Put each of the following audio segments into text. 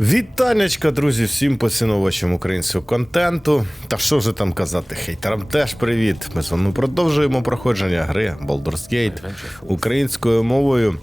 Вітанечка, друзі, всім поціновувачам українського контенту. Та що вже там казати, хейтерам теж привіт. Ми з вами продовжуємо проходження гри Baldur's Gate українською мовою.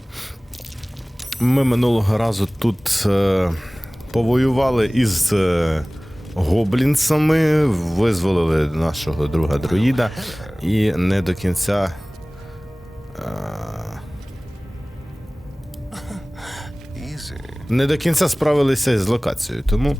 Ми минулого разу тут е, повоювали із е, гоблінцями, визволили нашого друга друїда і не до кінця. Не до кінця справилися з локацією. Тому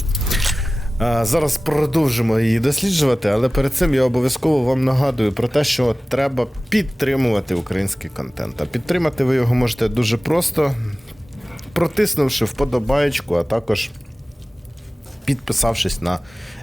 а, зараз продовжимо її досліджувати, але перед цим я обов'язково вам нагадую про те, що треба підтримувати український контент. А підтримати ви його можете дуже просто, протиснувши вподобаєчку, а також підписавшись на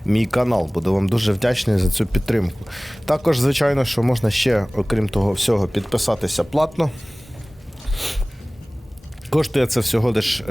мій канал. Буду вам дуже вдячний за цю підтримку. Також, звичайно, що можна ще, окрім того всього, підписатися платно. Коштує це всього лиш